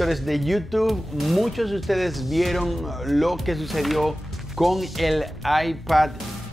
suscriptores de YouTube, muchos de ustedes vieron lo que sucedió con el iPad,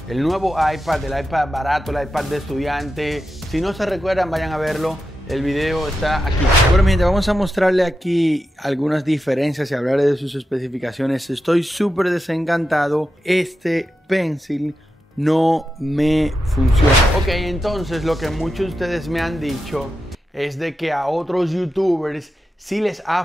el nuevo iPad, el iPad barato, el iPad de estudiante. Si no se recuerdan, vayan a verlo. El video está aquí. Bueno, mi gente, vamos a mostrarle aquí algunas diferencias y hablarle de sus especificaciones. Estoy súper desencantado. Este pencil no me funciona. Ok, entonces lo que muchos de ustedes me han dicho es de que a otros youtubers sí les ha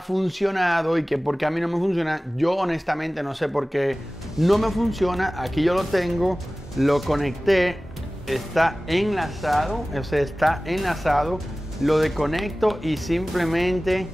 funcionado y que porque a mí no me funciona, yo honestamente no sé por qué no me funciona. Aquí yo lo tengo, lo conecté, está enlazado, o sea, está enlazado, lo desconecto y simplemente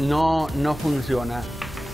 no, no funciona.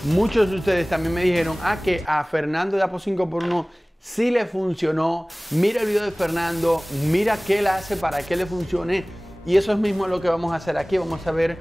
Muchos de ustedes también me dijeron, ah, que a Fernando de Apo 5x1 sí le funcionó. Mira el video de Fernando, mira qué él hace para que le funcione. Y eso es mismo lo que vamos a hacer aquí. Vamos a ver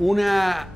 una,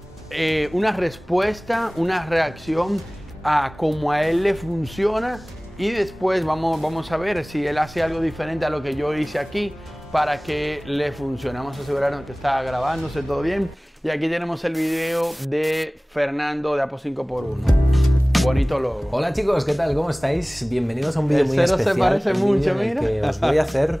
eh, una respuesta, una reacción a cómo a él le funciona. Y después vamos, vamos a ver si él hace algo diferente a lo que yo hice aquí para que le funcione. Vamos a asegurarnos que está grabándose todo bien. Y aquí tenemos el video de Fernando de Apo 5x1. Bonito logo. Hola chicos, ¿qué tal? ¿Cómo estáis? Bienvenidos a un vídeo muy cero especial. se parece mucho, mira. que os voy a hacer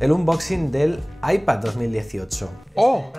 el unboxing del iPad 2018. ¡Oh!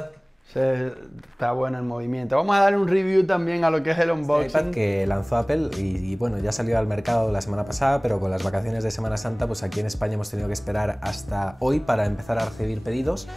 Se- está bueno el movimiento. Vamos a darle un review también a lo que es el Este unboxing. iPad que lanzó Apple y, y, bueno, ya salió al mercado la semana pasada, pero con las vacaciones de Semana Santa, pues aquí en España hemos tenido que esperar hasta hoy para empezar a recibir pedidos.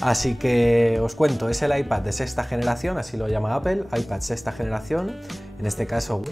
Así que os cuento, es el iPad de sexta generación, así lo llama Apple, iPad sexta generación, en este caso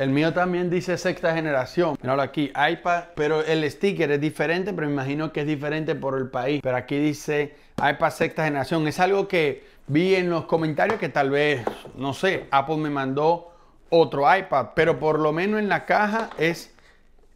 El mío también dice sexta generación. Míralo aquí, iPad, pero el sticker es diferente, pero me imagino que es diferente por el país. Pero aquí dice iPad sexta generación. Es algo que vi en los comentarios que tal vez, no sé, Apple me mandó otro iPad, pero por lo menos en la caja es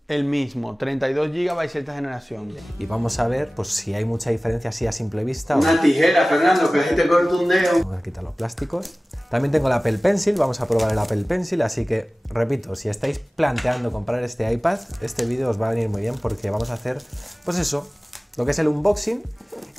el mismo, 32 GB sexta generación. y vamos a ver pues, si hay mucha diferencia así a simple vista. Una tijera, Fernando, que si te corta un dedo. Vamos a quitar los plásticos. También tengo el Apple Pencil, vamos a probar el Apple Pencil, así que repito, si estáis planteando comprar este iPad, este vídeo os va a venir muy bien porque vamos a hacer, pues eso, lo que es el unboxing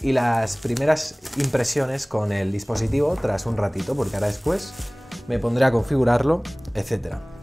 y las primeras impresiones con el dispositivo tras un ratito, porque ahora después me pondré a configurarlo, etcétera.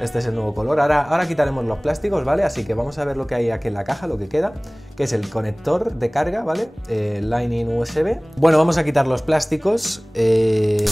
Este es el nuevo color. Ahora, ahora quitaremos los plásticos, ¿vale? Así que vamos a ver lo que hay aquí en la caja, lo que queda, que es el conector de carga, ¿vale? Eh, Lightning USB. Bueno, vamos a quitar los plásticos. eh,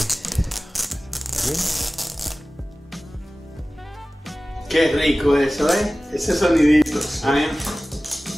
Qué rico eso, ¿eh? Ese sonidito. A mí,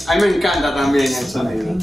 a mí me encanta también el sonido.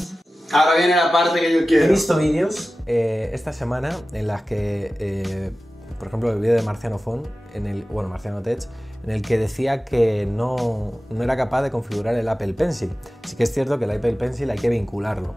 Ahora viene la parte que yo He quiero. visto vídeos eh, esta semana en las que, eh, por ejemplo, el vídeo de Marciano Fon, en el, bueno, Marciano Tech, en el que decía que no, no era capaz de configurar el Apple Pencil. Sí que es cierto que el Apple Pencil hay que vincularlo.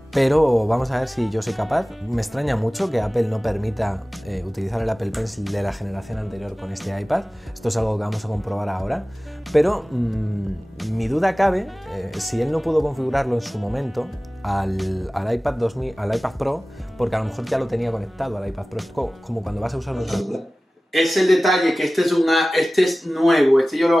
Pero vamos a ver si yo soy capaz. Me extraña mucho que Apple no permita eh, utilizar el Apple Pencil de la generación anterior con este iPad. Esto es algo que vamos a comprobar ahora. Pero mm, mi duda cabe eh, si él no pudo configurarlo en su momento al, al iPad 2000, al iPad Pro, porque a lo mejor ya lo tenía conectado al iPad Pro, Es como cuando vas a usar un celular. Es el detalle que este es, una, este es nuevo. Este yo lo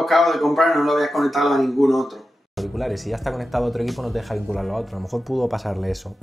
acabo de comprar, no lo había conectado a ningún otro. auriculares. Si ya está conectado a otro equipo, no te deja vincularlo a otro. A lo mejor pudo pasarle eso.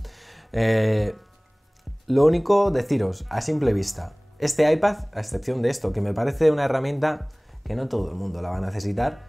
Eh, lo único, deciros, a simple vista, este iPad, a excepción de esto, que me parece una herramienta que no todo el mundo la va a necesitar,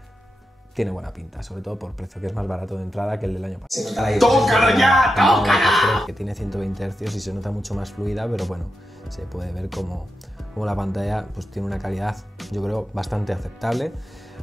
tiene buena pinta, sobre todo por precio, que es más barato de entrada que el del año pasado. ¡Tócalo ya! ¡Tócalo! Que tiene 120 Hz y se nota mucho más fluida, pero bueno, se puede ver como, como la pantalla pues, tiene una calidad, yo creo, bastante aceptable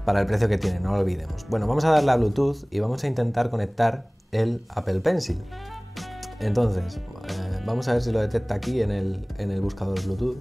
para el precio que tiene, no lo olvidemos. Bueno, vamos a darle a Bluetooth y vamos a intentar conectar el Apple Pencil. Entonces, eh, vamos a ver si lo detecta aquí en el, en el buscador Bluetooth.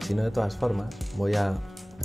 Si no, de todas formas, voy a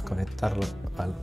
conectarlo al,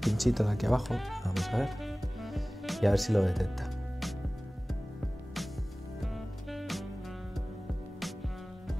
pinchito de aquí abajo. Vamos a ver. Y a ver si lo detecta.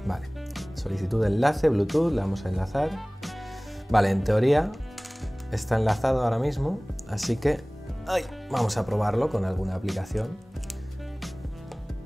Vale. Solicitud de enlace, Bluetooth, le vamos a enlazar. Vale, en teoría está enlazado ahora mismo, así que vamos a probarlo con alguna aplicación.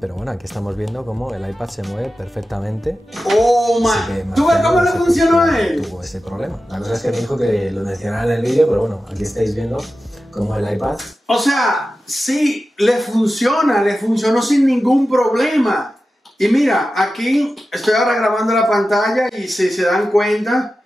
Pero bueno, aquí estamos viendo cómo el iPad se mueve perfectamente. ¡Oh, man! ¿Tú ves cómo le funcionó él? Tuvo ese problema. La cosa es que me dijo que lo mencionara en el vídeo, pero bueno, aquí estáis viendo cómo el iPad O sea, sí, le funciona, le funcionó sin ningún problema. Y mira, aquí estoy ahora grabando la pantalla y si se dan cuenta,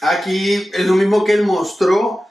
aquí es lo mismo que él mostró.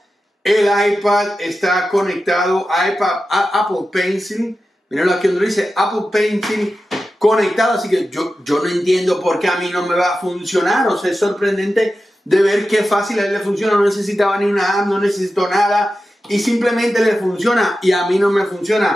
El iPad está conectado a Apple Pencil. Míralo aquí donde dice Apple Pencil conectado. Así que yo, yo no entiendo por qué a mí no me va a funcionar. O sea, es sorprendente de ver qué fácil a él le funciona. No necesitaba ni una app, no necesito nada. Y simplemente le funciona y a mí no me funciona.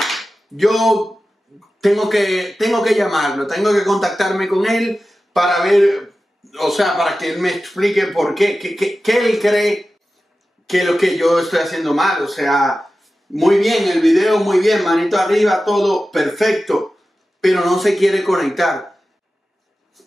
Yo tengo que, tengo que llamarlo, tengo que contactarme con él para ver, o sea, para que él me explique por qué, qué, él cree que lo que yo estoy haciendo mal. O sea, muy bien, el video muy bien, manito arriba, todo perfecto, pero no se quiere conectar.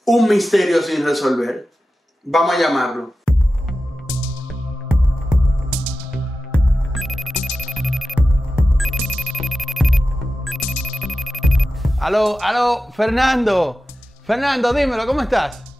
Un misterio sin resolver. Vamos a llamarlo. Aló, aló, Fernando. Fernando, dímelo, ¿cómo estás?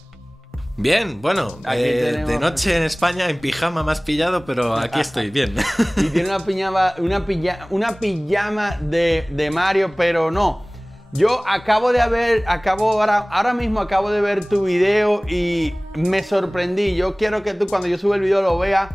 Bien, bueno, eh, de noche en España en pijama más pillado, pero aquí estoy bien. y tiene una pijama, una una pijama de, de, Mario, pero no. Yo acabo de ver, acabo ahora, ahora mismo acabo de ver tu video y me sorprendí. Yo quiero que tú cuando yo suba el video lo veas,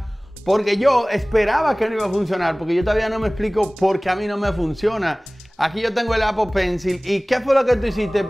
porque yo esperaba que no iba a funcionar, porque yo todavía no me explico por qué a mí no me funciona. Aquí yo tengo el Apple Pencil. ¿Y qué fue lo que tú hiciste?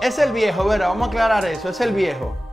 Es el viejo, ¿verdad? Vamos a aclarar eso. Es el viejo.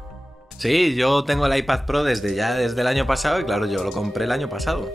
Sí, yo tengo el iPad Pro desde ya desde el año pasado y claro, yo lo compré el año pasado.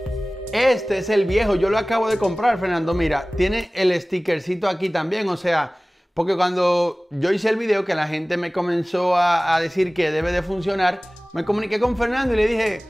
Este es el viejo, yo lo acabo de comprar, Fernando. Mira, tiene el stickercito aquí también, o sea, porque cuando yo hice el video que la gente me comenzó a, decir que debe de funcionar, me comuniqué con Fernando y le dije,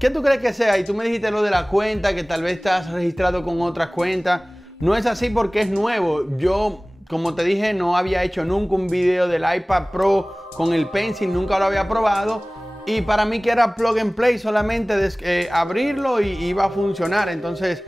¿qué tú crees que sea? Y tú me dijiste lo de la cuenta, que tal vez estás registrado con otras cuentas. No es así porque es nuevo. Yo, como te dije, no había hecho nunca un video del iPad Pro con el Pencil, nunca lo había probado. Y para mí que era plug and play, solamente eh, abrirlo y iba a funcionar. Entonces,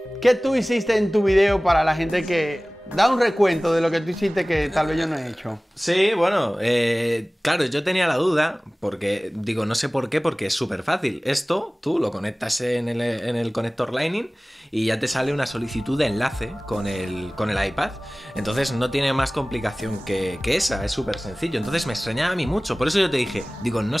¿qué tú hiciste en tu video para la gente que... Da un recuento de lo que tú hiciste que tal vez yo no he hecho. Sí, bueno, eh, claro, yo tenía la duda, porque digo, no sé por qué, porque es súper fácil. Esto tú lo conectas en el, en el conector Lightning y ya te sale una solicitud de enlace con el, con el iPad. Entonces no tiene más complicación que, esa, es súper sencillo. Entonces me extrañaba a mí mucho, por eso yo te dije, digo, ¿no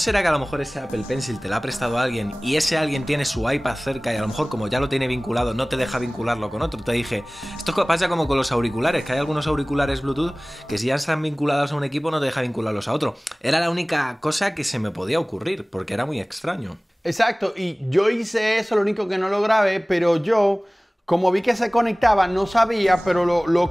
será que a lo mejor ese Apple Pencil te lo ha prestado alguien y ese alguien tiene su iPad cerca y a lo mejor como ya lo tiene vinculado no te deja vincularlo con otro? Te dije, esto pasa como con los auriculares, que hay algunos auriculares Bluetooth que si ya están vinculados a un equipo no te deja vincularlos a otro. Era la única cosa que se me podía ocurrir, porque era muy extraño. Exacto, y yo hice eso, lo único que no lo grabé, pero yo, como vi que se conectaba, no sabía, pero lo,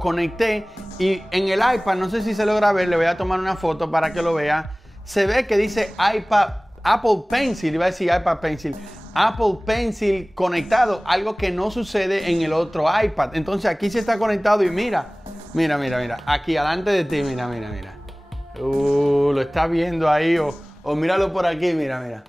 conecté y en el iPad, no sé si se lo grabé, le voy a tomar una foto para que lo vea, se ve que dice iPad, Apple Pencil, iba a decir iPad Pencil, Apple Pencil conectado, algo que no sucede en el otro iPad. Entonces aquí sí está conectado y mira, mira, mira, mira, aquí adelante de ti, mira, mira, mira. Uh, lo está viendo ahí o, o míralo por aquí, mira, mira.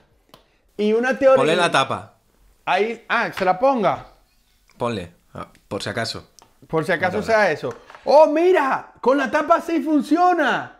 Y una teoría. Ponle la tapa. Ahí. Ah, se la ponga. Ponle, ah, por si acaso. Por si acaso sea eso. ¡Oh, mira! Con la tapa sí funciona.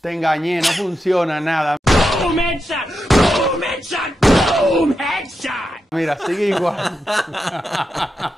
Te engañé, no funciona nada. ¡Boom, headshot! ¡Boom, headshot! ¡Boom, headshot! Mira, sigue igual.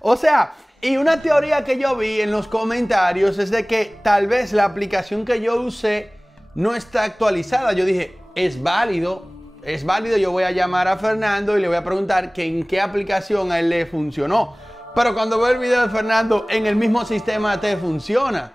o sea, y una teoría que yo vi en los comentarios es de que tal vez la aplicación que yo usé no está actualizada. Yo dije, es válido, es válido, yo voy a llamar a Fernando y le voy a preguntar que en qué aplicación a él le funcionó. Pero cuando veo el video de Fernando, en el mismo sistema te funciona.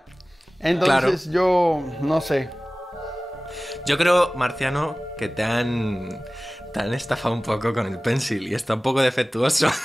Entonces yo no sé. Yo creo, Marciano, que te han, te han estafado un poco con el pencil y está un poco defectuoso.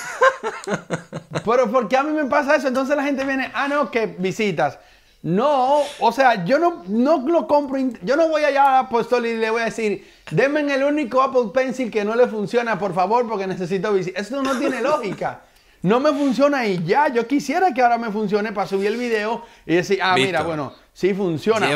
Pero ¿por qué a mí me pasa eso? Entonces la gente viene, ah, no, que visitas. No, o sea, yo no, no lo compro. Yo no voy allá a Apostol y le voy a decir, denme el único Apple Pencil que no le funciona, por favor, porque necesito visitar. Eso no tiene lógica. No me funciona y ya. Yo quisiera que ahora me funcione para subir el video y decir, ah, mira, bueno, sí funciona.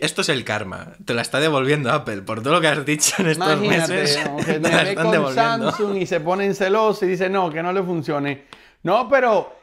esto es el karma. Te la está devolviendo Apple por todo lo que has dicho en estos meses. Que me ve con Samsung y se ponen celosos y dicen, no, que no le funcione. No, pero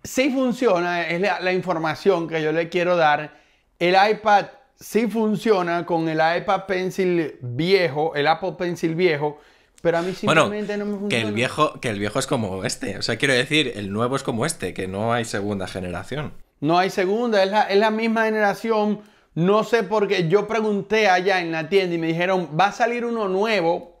sí funciona, es la, información que yo le quiero dar. El iPad sí funciona con el iPad Pencil viejo, el Apple Pencil viejo, pero a mí simplemente no me funciona. Que el, viejo, que el viejo es como este, o sea, quiero decir, el nuevo es como este, que no hay segunda generación. No hay segunda, es la, es la misma generación. No sé por qué. Yo pregunté allá en la tienda y me dijeron, va a salir uno nuevo,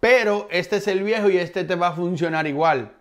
pero este es el viejo y este te va a funcionar igual.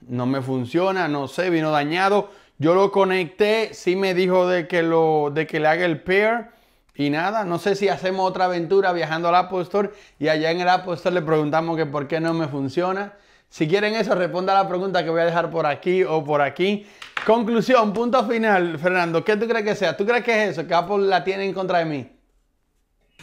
No me funciona, no sé, vino dañado. Yo lo conecté, sí me dijo de que, lo, de que le haga el pair. Y nada, no sé si hacemos otra aventura viajando al Apple Store y allá en el Apple Store le preguntamos que por qué no me funciona. Si quieren eso, responda a la pregunta que voy a dejar por aquí o por aquí. Conclusión, punto final, Fernando. ¿Qué tú crees que sea? ¿Tú crees que es eso? ¿Que Apple la tiene en contra de mí?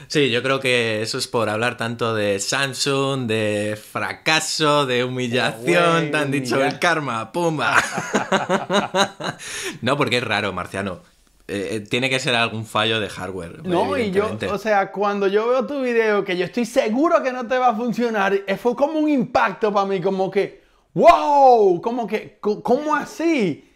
Sí, yo creo que eso es por hablar tanto de Samsung, de fracaso, de humillación, te han dicho el karma, pumba. no, porque es raro, Marciano. Eh, eh, tiene que ser algún fallo de hardware. No, y yo, o sea, cuando yo veo tu video, que yo estoy seguro que no te va a funcionar, eh, fue como un impacto para mí, como que, wow, como que, ¿cómo así?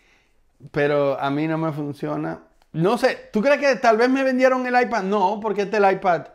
Pero a mí no me funciona. No sé, ¿tú crees que tal vez me vendieron el iPad? No, porque este es el iPad.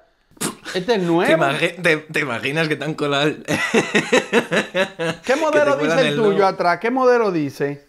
Este es nuevo. ¿Te, imaginas que tan colado? ¿Qué modelo dice el, tuyo atrás? ¿Qué modelo dice?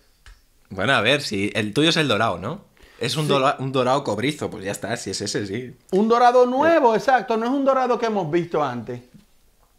Bueno, a ver, si el tuyo es el dorado, ¿no? Es un, un, dorado cobrizo, pues ya está, si es ese, sí. Un dorado nuevo, exacto, no es un dorado que hemos visto antes.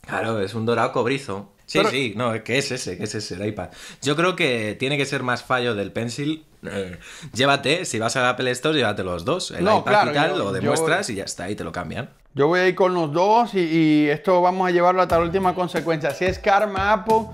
Claro, es un dorado cobrizo. Sí, sí, no, que es ese, que es ese el iPad. Yo creo que tiene que ser más fallo del Pencil. Eh, llévate, si vas al Apple Store, llévate los dos. El iPad y tal, lo demuestras y ya está, y te lo cambian. Yo voy a ir con los dos y, y, esto vamos a llevarlo hasta la última consecuencia. Si es Karma Apple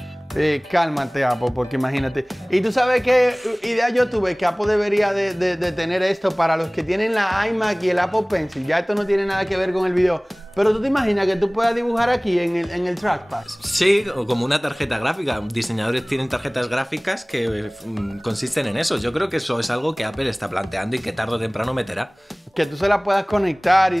eh, cálmate, Apple, porque imagínate. Y tú sabes qué idea yo tuve, que Apple debería de, tener esto para los que tienen la iMac y el Apple Pencil. Ya esto no tiene nada que ver con el video. Pero tú te imaginas que tú puedas dibujar aquí en el, en el trackpad. Sí, o como una tarjeta gráfica. Diseñadores tienen tarjetas gráficas que mm, consisten en eso. Yo creo que eso es algo que Apple está planteando y que tarde o temprano meterá. Que tú se la puedas conectar y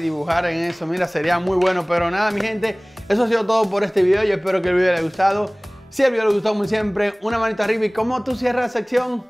dibujar en eso. Mira, sería muy bueno. Pero nada, mi gente, eso ha sido todo por este video. Yo espero que el video les haya gustado. Si el video les gustó, como siempre, una manita arriba. ¿Y cómo tú cierras la sección?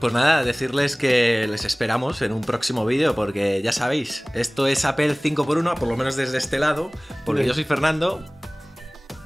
Pues nada, decirles que les esperamos en un próximo vídeo porque ya sabéis, esto es Apple 5x1, por lo menos desde este lado, porque yo soy Fernando.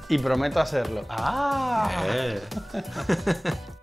Y prometo hacerlo. ¡Ah! Eh.